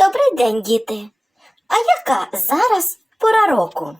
Добрий день, діти. А яка зараз пора року?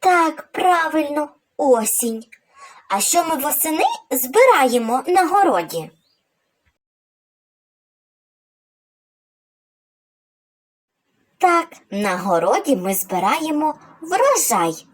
Так, правильно, осінь. А що ми восени збираємо на городі? Так, на городі ми збираємо врожай.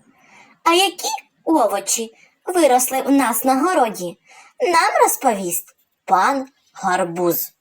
А які овочі виросли в нас на городі? Нам розповість пан гарбуз.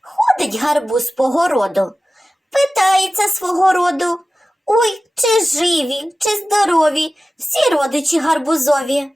Ходить гарбуз по городу, питається свого роду. Ой, чи живі, чи здорові, всі родичі гарбузові.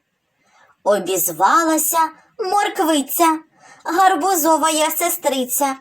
Обізвалася морквиця, гарбузова я сестриця.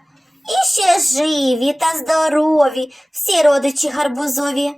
І ще живі та здорові, всі родичі гарбузові.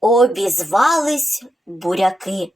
Обізвались буряки,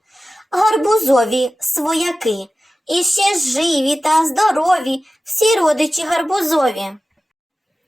гарбузові свояки, і ще живі та здорові, всі родичі гарбузові.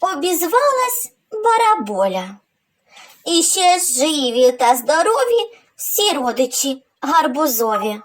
Обізвалась бараболя. І ще живі та здорові всі родичі гарбузові.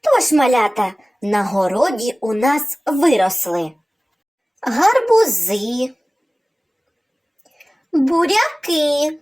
Тож, малята, на городі у нас виросли гарбузи, буряки,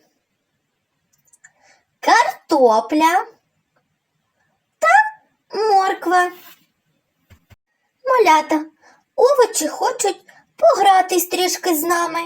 картопля та морква. Малята, овочі хочуть погратись трішки з нами.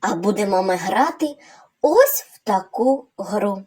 А будемо ми грати ось в таку гру.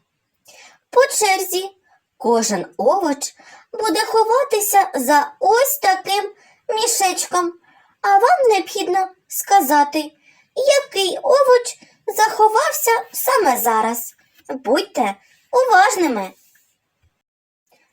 По черзі кожен овоч буде ховатися за ось таким мішечком, а вам необхідно сказати, який овоч заховався саме зараз. Будьте уважними.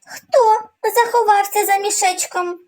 Хто заховався за мішечком?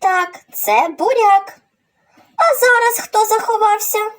Так, це буряк. А зараз хто заховався?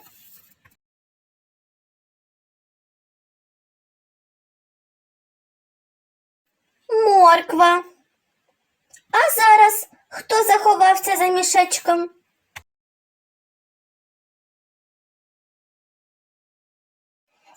Морква. А зараз хто заховався за мішечком?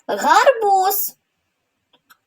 Гарбуз.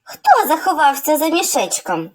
Хто заховався за мішечком?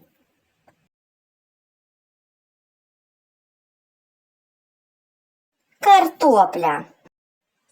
Картопля.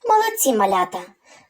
Молодці малята.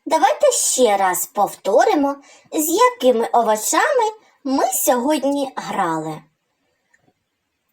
Давайте ще раз повторимо, з якими овочами ми сьогодні грали.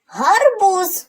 Гарбуз.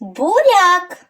Буряк.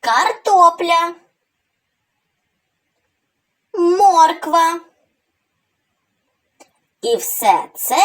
Картопля. Морква. І все це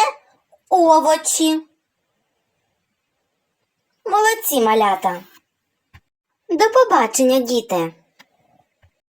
овочі. Молодці малята. До побачення, діти!